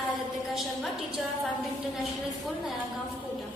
I, Ritika Sharma, teacher Family International School, Nayagaon, Kota.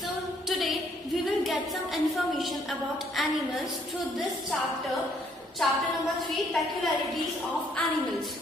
So today we will get some information about animals through this chapter, chapter number 3, Peculiarities of Animals.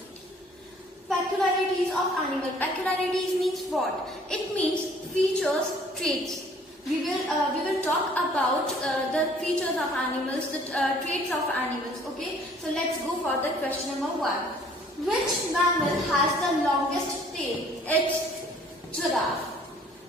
Peculiarities of animal. Peculiarities means what? It means features, traits. We will uh, we will talk about uh, the features of animals, the uh, traits of animals. Okay. So let's go for the question number one. Which mammal has the longest tail? It's giraffe.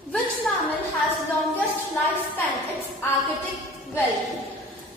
Which mammal has longest lifespan? It's Arctic whale.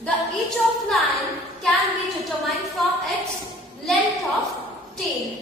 The age of lion can be determined from its length of tail.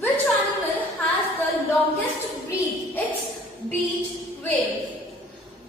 Which animal has the longest beak? It's beaked whale.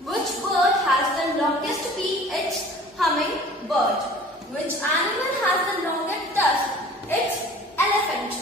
Which bird has the longest beak? It's hummingbird. Which animal has the longest tusk? It's elephant.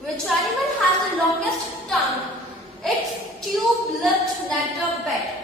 Which animal has the longest tongue? It's tube-lipped nectar bat.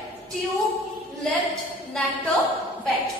Tube-lipped nectar bat.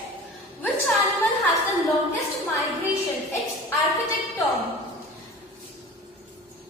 Which animal has the longest migration? It's Arctic tern.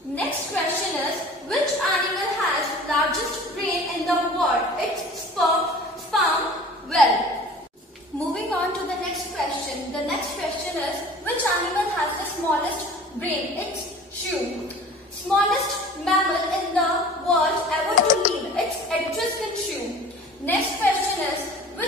Next question is, which animal has largest brain in the world? It's sperm, sperm whale. Moving on to the next question. The next question is, which animal has the smallest brain? It's shoe.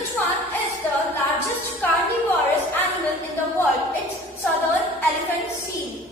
Which one is the largest carnivorous animal in the world? It's southern elephant seal.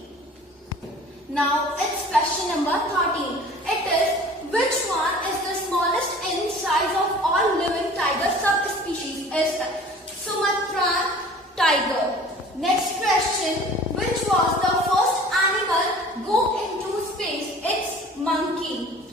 Now it's question number 13. It is which one is the smallest in size of all living tiger subspecies? Is Sumatran tiger. Next question. Which was the first animal go into space? It's monkey.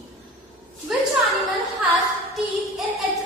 Which animal has teeth in its?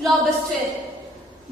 Lobster.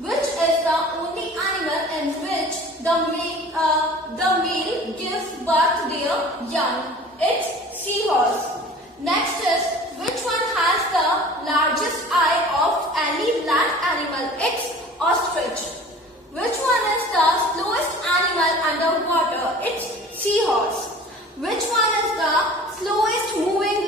Which is the only animal in which the male, uh, the male gives birth to their young? It's seahorse. Next is which one has the largest eye of any land animal? It's ostrich. Which one is the slowest animal underwater? It's seahorse. Which one is the slowest moving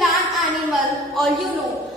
land animal? All you know.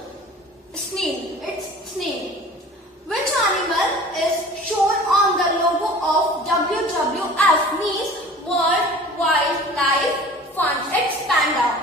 Snail. It's snail. Which animal is shown on the logo of WWF means World Wildlife Fund? It's panda.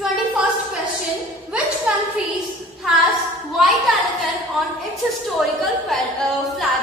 21st question. Which countries has white elephant on its historical uh, flag?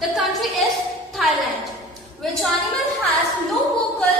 The country is Thailand. Which animal has no vocal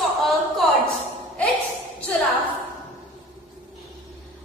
uh, cords? It's giraffe.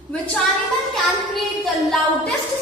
Which animal can create the loudest